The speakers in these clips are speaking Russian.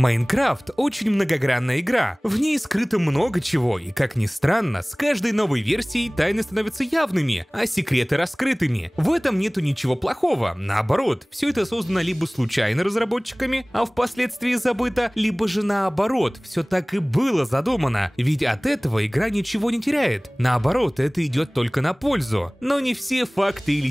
Майнкрафт — очень многогранная игра. В ней скрыто много чего, и, как ни странно, с каждой новой версией тайны становятся явными, а секреты раскрытыми. В этом нету ничего плохого. Наоборот, все это создано либо случайно разработчиками, а впоследствии забыто, либо же наоборот, все так и было задумано. Ведь от этого игра ничего не теряет. Наоборот, это идет только на пользу. Но не все факты или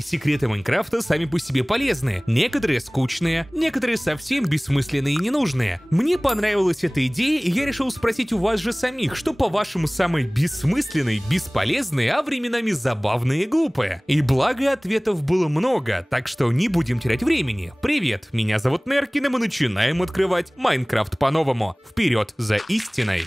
секреты Майнкрафта сами по себе полезны. Некоторые скучные, некоторые совсем бессмысленные и ненужные. Мне понравилась эта идея, и я решил спросить у вас же самих, что по-вашему самое бессмысленное, бесполезное, а временами забавное и глупое. И благо ответов было много, так что не будем терять времени. Привет, меня зовут Неркин, и мы начинаем открывать Майнкрафт по-новому. Вперед за истиной.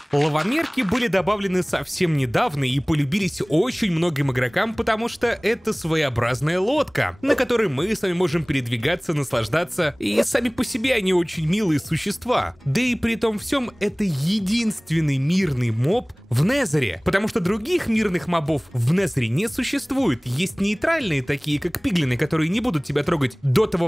Лавомерки были добавлены совсем недавно и полюбились очень многим игрокам, потому что это своеобразная лодка, на которой мы с вами можем передвигаться, наслаждаться, и сами по себе они очень милые существа. Да и при том всем это единственный мирный моб в Незере, потому что других мирных мобов в Незере не существует. Есть нейтральные, такие как пиглины, которые не будут тебя трогать до того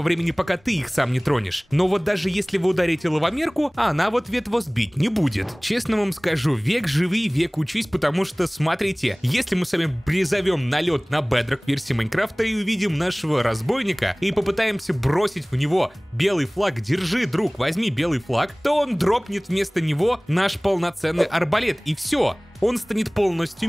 времени, пока ты их сам не тронешь. Но вот даже если вы ударите лавомерку, она в ответ вас не будет. Честно вам скажу, век живи, век учись, потому что, смотрите, если мы с вами призовем налет на Bedrock версии Майнкрафта и увидим нашего разбойника и попытаемся бросить в него белый флаг, держи, друг, возьми белый флаг, то он дропнет вместо него наш полноценный арбалет, и все он станет полностью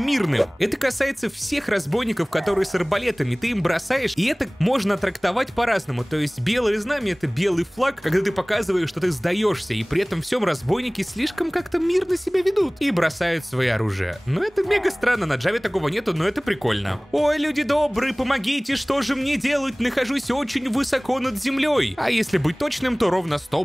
мирным. Это касается всех разбойников, которые с арбалетами, ты им бросаешь, и это можно трактовать по-разному. То есть белое знамя — это белый флаг, когда ты показываешь, что ты сдаешься, и при этом всем разбойники слишком как-то мирно себя ведут и бросают свои оружие. Ну это мега странно, на Джаве такого нету, но это прикольно. Ой, люди добрые, помогите, что же мне делать? Нахожусь очень высоко над землей. А если быть точным, то ровно 100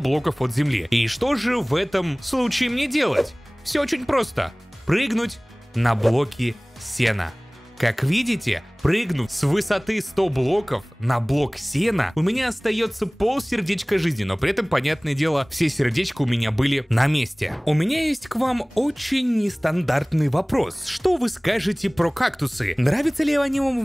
блоков от земли. И что же в этом случае мне делать? Все очень просто. Прыгнуть на блоки сена. Как видите, прыгнув с высоты 100 блоков на блок сена, у меня остается пол сердечка жизни, но при этом, понятное дело, все сердечки у меня были на месте. У меня есть к вам очень нестандартный вопрос. Что вы скажете про кактусы? Нравятся ли они вам в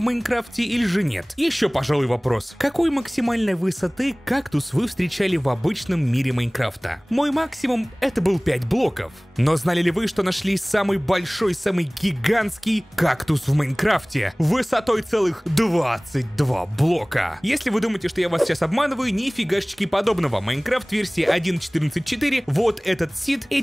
Майнкрафте или же нет? Еще, пожалуй, вопрос. Какой максимальной высоты кактус вы встречали в обычном мире Майнкрафта? Мой максимум это был 5 блоков. Но знали ли вы, что нашли самый большой, самый гигантский кактус в Майнкрафте? Высотой высотой целых 22 блока. Если вы думаете, что я вас сейчас обманываю, нифигашечки подобного. Майнкрафт версии 1.14.4, вот этот сид, и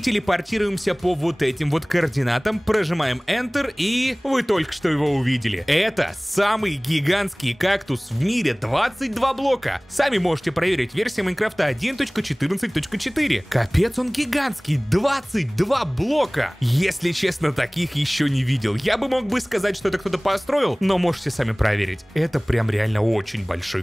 телепортируемся по вот этим вот координатам, прожимаем Enter, и вы только что его увидели. Это самый гигантский кактус в мире, 22 блока. Сами можете проверить версия Майнкрафта 1.14.4. Капец, он гигантский, 22 блока. Если честно, таких еще не видел. Я бы мог бы сказать, что это кто-то построил, но может можете сами проверить. Это прям реально очень большой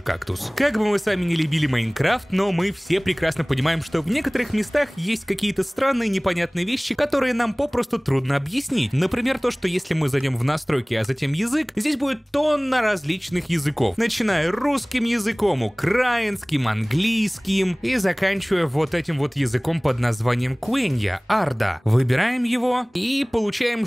кактус. Как бы мы с вами не любили Майнкрафт, но мы все прекрасно понимаем, что в некоторых местах есть какие-то странные непонятные вещи, которые нам попросту трудно объяснить. Например, то, что если мы зайдем в настройки, а затем язык, здесь будет тонна различных языков. Начиная русским языком, украинским, английским и заканчивая вот этим вот языком под названием Куэнья, Арда. Выбираем его и получаем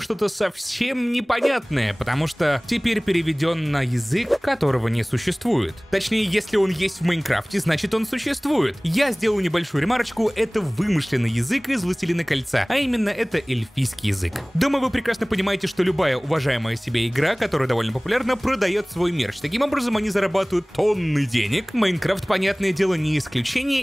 что-то совсем непонятное, потому что теперь переведем переведен на язык, которого не существует. Точнее, если он есть в Майнкрафте, значит он существует. Я сделал небольшую ремарочку, это вымышленный язык из Властелина Кольца, а именно это эльфийский язык. Думаю, вы прекрасно понимаете, что любая уважаемая себе игра, которая довольно популярна, продает свой мерч. Таким образом, они зарабатывают тонны денег. Майнкрафт, понятное дело, не исключение,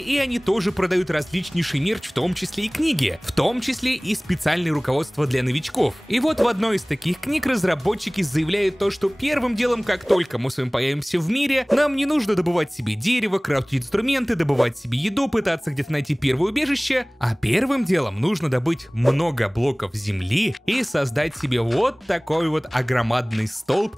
и они тоже продают различнейший мерч, в том числе и книги, в том числе и специальные руководства для новичков. И вот в одной из таких книг разработчики заявляют то, что первым Первым делом, как только мы с вами появимся в мире, нам не нужно добывать себе дерево, крафтить инструменты, добывать себе еду, пытаться где-то найти первое убежище, а первым делом нужно добыть много блоков земли и создать себе вот такой вот огромадный столб,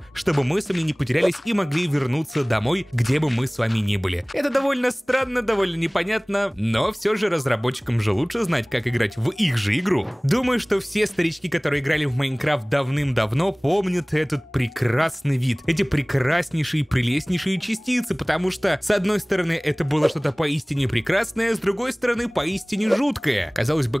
чтобы мы с вами не потерялись и могли вернуться домой, где бы мы с вами ни были. Это довольно странно, довольно непонятно, но все же разработчикам же лучше знать, как играть в их же игру. Думаю, что все старички, которые играли в Майнкрафт давным-давно, помнят этот прекрасный прекрасный вид, эти прекраснейшие, прелестнейшие частицы, потому что, с одной стороны, это было что-то поистине прекрасное, с другой стороны, поистине жуткое. Казалось бы,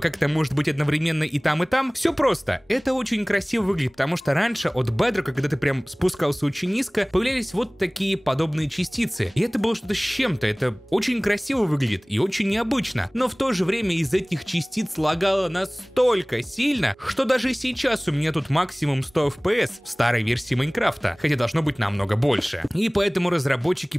как это может быть одновременно и там, и там? Все просто. Это очень красиво выглядит, потому что раньше от Bedrock, когда ты прям спускался очень низко, появлялись вот такие подобные частицы. И это было что-то с чем-то, это очень красиво выглядит и очень необычно. Но в то же время из этих частиц лагало настолько сильно, что даже сейчас у меня тут максимум 100 FPS в старой версии Майнкрафта, хотя должно быть намного больше. И поэтому разработчики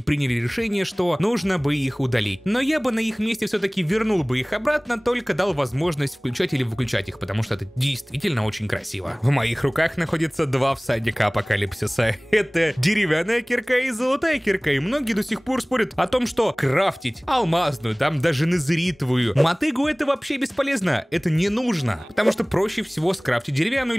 приняли решение, что нужно бы их удалить. Но я бы на их месте все-таки вернул бы их обратно, только дал возможность включать или выключать их, потому что это действительно очень красиво. В моих руках находится два всадника апокалипсиса. Это деревянная кирка и золотая кирка, и многие до сих пор спорят о том, что крафтить алмазную, там даже назритовую, мотыгу это вообще бесполезно, это не нужно, потому что проще всего скрафтить деревянную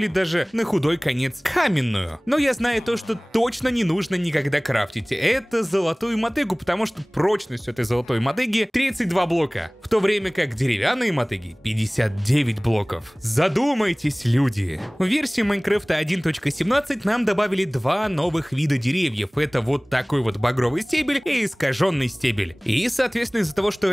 или даже на худой конец каменную. Но я знаю то, что точно не нужно никогда крафтить. Это золотую мотыгу, потому что прочность этой золотой мотыги 32 блока, в то время как деревянные мотыги 59 блоков. Задумайтесь, люди. В версии Minecraft 1.17 нам добавили два новых вида деревьев. Это вот такой вот багровый стебель и искаженный стебель. И, соответственно, из-за того, что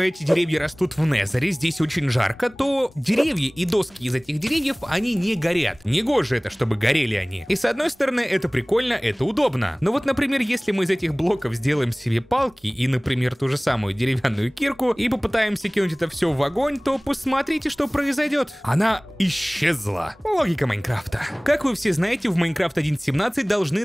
эти деревья растут в Незере, здесь очень жарко, то деревья и доски из этих деревьев, они не горят. Негоже это, чтобы горели они. И с одной стороны, это прикольно, это удобно. Но вот, например, если мы из этих блоков сделаем себе палки и, например, ту же самую деревянную кирку и попытаемся кинуть это все в огонь, то посмотрите, что произойдет. Она исчезла. Логика Майнкрафта. Как вы все знаете, в Майнкрафт 1.17 должны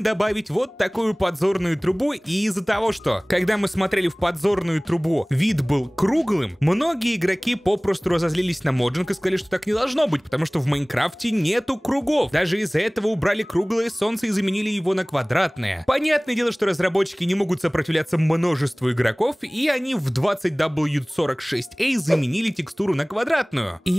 добавить вот такую подзорную трубу, и из-за того, что, когда мы смотрели в подзорную трубу, вид был круглым, многие игроки попросту разозлились на моджинг и сказали, что так не должно быть, потому что в Майнкрафте нету кругов. Даже из-за этого убрали круглое солнце и заменили его на квадратное. Понятное дело, что разработчики не могут сопротивляться множеству игроков, и они в 20W46A заменили текстуру на квадратную. И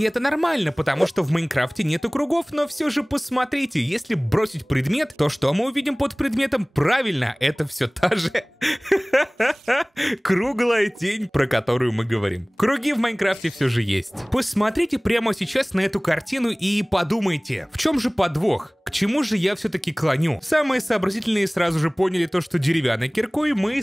это нормально, потому что в Майнкрафте нету кругов, но все же посмотрите, если бросить предмет, то что мы увидим под предметом? Правильно, это все та же круглая тень, про которую мы говорим. Круги в Майнкрафте все же есть. Посмотрите прямо сейчас на эту картину и подумайте, в чем же подвох? К чему же я все-таки клоню? Самые сообразительные сразу же поняли то, что деревянной киркой мы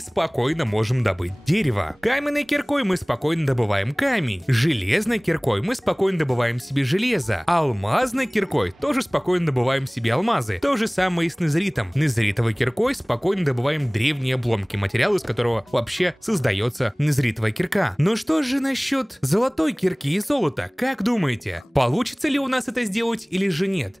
спокойно можем добыть дерево. Каменной киркой мы спокойно добываем камень. Железной киркой мы спокойно добываем себе железо. Алмазной киркой тоже спокойно добываем себе алмазы. То же самое и с незритом. Незритовой киркой спокойно добываем древние обломки, материала из которого вообще создается незритовая кирка. Но что же насчет золотой кирки и золота? Как думаете, получится ли у нас это сделать или же нет?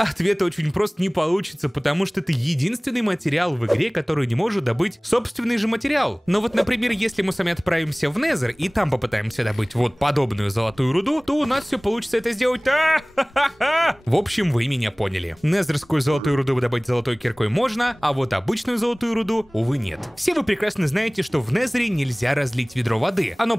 Ответ очень прост, не получится, потому что это единственный материал в игре, который не может добыть собственный же материал. Но вот, например, если мы с вами отправимся в Незер и там попытаемся добыть вот подобную золотую руду, то у нас все получится это сделать. В общем, вы меня поняли. Незерскую золотую руду добыть золотой киркой можно, а вот обычную золотую руду, увы, нет. Все вы прекрасно знаете, что в Незере нельзя разлить ведро воды, оно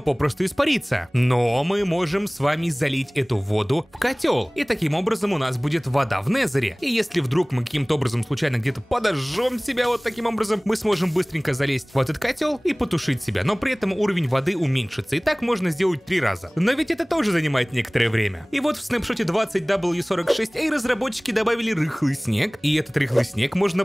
попросту испарится. Но мы можем с вами залить эту воду в котел, и таким образом у нас будет вода в Незере. И если вдруг мы каким-то образом случайно где-то подожжем себя вот таким образом, мы сможем быстренько залезть в этот котел и потушить себя, но при этом уровень воды уменьшится. И так можно сделать три раза. Но ведь это тоже занимает некоторое время. И вот в снапшоте 20W46A разработчики добавили рыхлый снег, и этот рыхлый снег можно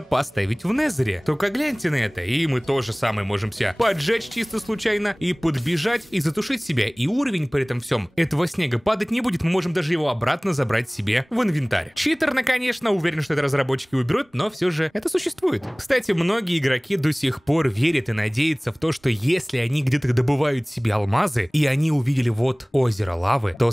поставить в Незере. Только гляньте на это, и мы тоже самое можем себя поджечь чисто случайно, и подбежать, и затушить себя. И уровень при этом всем этого снега падать не будет, мы можем даже его обратно забрать себе в инвентарь. Читер Наверное, конечно, уверен, что это разработчики уберут, но все же это существует. Кстати, многие игроки до сих пор верят и надеются в то, что если они где-то добывают себе алмазы, и они увидели вот озеро лавы, то,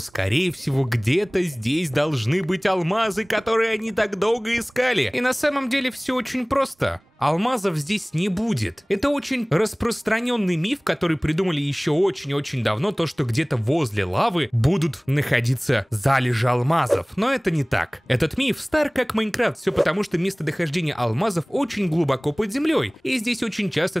скорее всего, где-то здесь должны быть алмазы, которые они так долго искали. И на самом деле все очень просто. Алмазов здесь не будет. Это очень распространенный миф, который придумали еще очень-очень давно, то, что где-то возле лавы будут находиться залежи алмазов. Но это не так. Этот миф стар как Майнкрафт, все потому, что место дохождения алмазов очень глубоко под землей, и здесь очень часто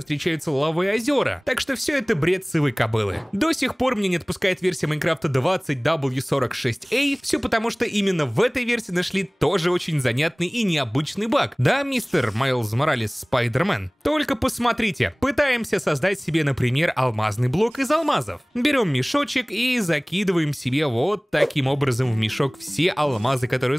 встречаются лавовые озера. Так что все это бред сывой кобылы. До сих пор мне не отпускает версия Майнкрафта 20W46A, все потому, что именно в этой версии нашли тоже очень занятный и необычный баг. Да, мистер Майлз Моралес Моралес Спайдермен. Только посмотрите, пытаемся создать себе, например, алмазный блок из алмазов. Берем мешочек и закидываем себе вот таким образом в мешок все алмазы, которые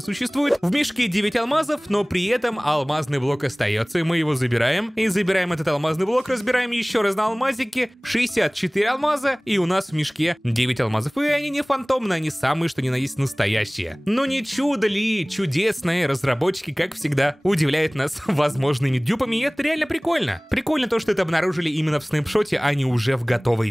существуют. В мешке 9 алмазов, но при этом алмазный блок остается, и мы его забираем. И забираем этот алмазный блок, разбираем еще раз на алмазики, 64 алмаза, и у нас в мешке 9 алмазов. И они не фантомные, они самые, что ни на есть настоящие. Но не чудо ли, чудесные разработчики, как всегда, удивляют нас возможными дюпами, и это реально прикольно. Прикольно то, что это обнаружили именно в снапшоте, а не уже в готовой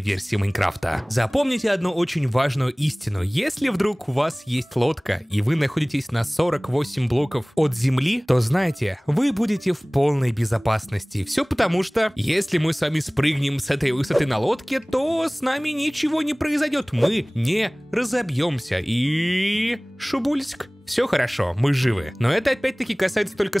версии Майнкрафта. Запомните одну очень важную истину. Если вдруг у вас есть лодка, и вы находитесь на 48 блоков от земли, то знайте, вы будете в полной безопасности. Все потому что, если мы с вами спрыгнем с этой высоты на лодке, то с нами ничего не произойдет. Мы не разобьемся. И... Шубульск все хорошо, мы живы. Но это опять-таки касается только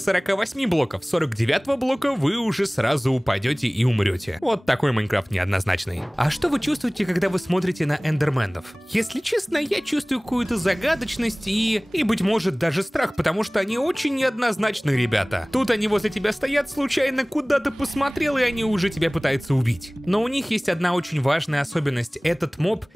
48 блоков. 49 блока вы уже сразу упадете и умрете. Вот такой Майнкрафт неоднозначный. А что вы чувствуете, когда вы смотрите на эндерменов? Если честно, я чувствую какую-то загадочность и... и, быть может, даже страх, потому что они очень неоднозначные ребята. Тут они возле тебя стоят, случайно куда-то посмотрел, и они уже тебя пытаются убить. Но у них есть одна очень важная особенность. Этот моб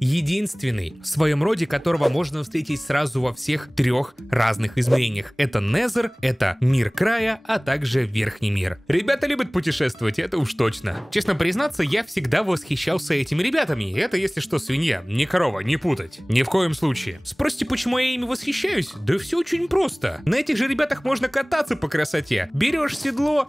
единственный, в своем роде которого можно встретить сразу во всех трех разных измерениях. Это Незер, это Мир Края, а также Верхний Мир. Ребята любят путешествовать, это уж точно. Честно признаться, я всегда восхищался этими ребятами. Это, если что, свинья, не корова, не путать. Ни в коем случае. Спросите, почему я ими восхищаюсь? Да все очень просто. На этих же ребятах можно кататься по красоте. Берешь седло,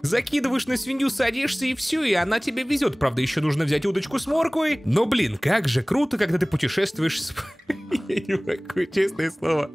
закидываешь на свинью, садишься и все, и она тебе везет. Правда, еще нужно взять удочку с морквой. Но, блин, как же круто, когда ты путешествуешь с... Я не могу, честное слово.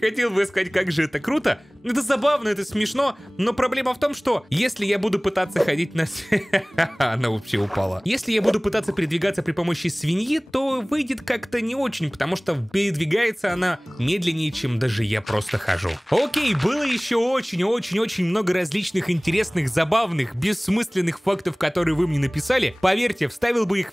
Хотел бы сказать, как же это круто. Это забавно, это смешно, но проблема в том, что если я буду пытаться ходить на... Она вообще упала. Если я буду пытаться передвигаться при помощи свиньи, то выйдет как-то не очень, потому что передвигается она медленнее, чем даже я просто хожу. Окей, было еще очень-очень-очень много различных интересных, забавных, бессмысленных фактов, которые вы мне написали. Поверьте, вставил бы их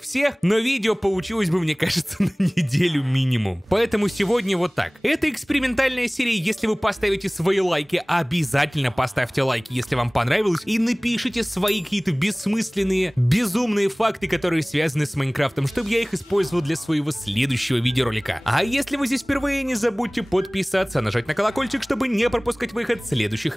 всех, но видео получилось бы, мне кажется, на неделю минимум. Поэтому сегодня вот так. Это экспериментальная серия если вы поставите свои лайки, обязательно поставьте лайки, если вам понравилось, и напишите свои какие-то бессмысленные, безумные факты, которые связаны с Майнкрафтом, чтобы я их использовал для своего следующего видеоролика. А если вы здесь впервые, не забудьте подписаться, нажать на колокольчик, чтобы не пропускать выход следующих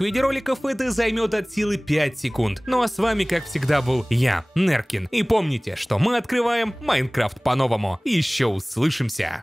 видеороликов, это займет от силы 5 секунд. Ну а с вами, как всегда, был я, Неркин. И помните, что мы открываем Майнкрафт по-новому. Еще услышимся!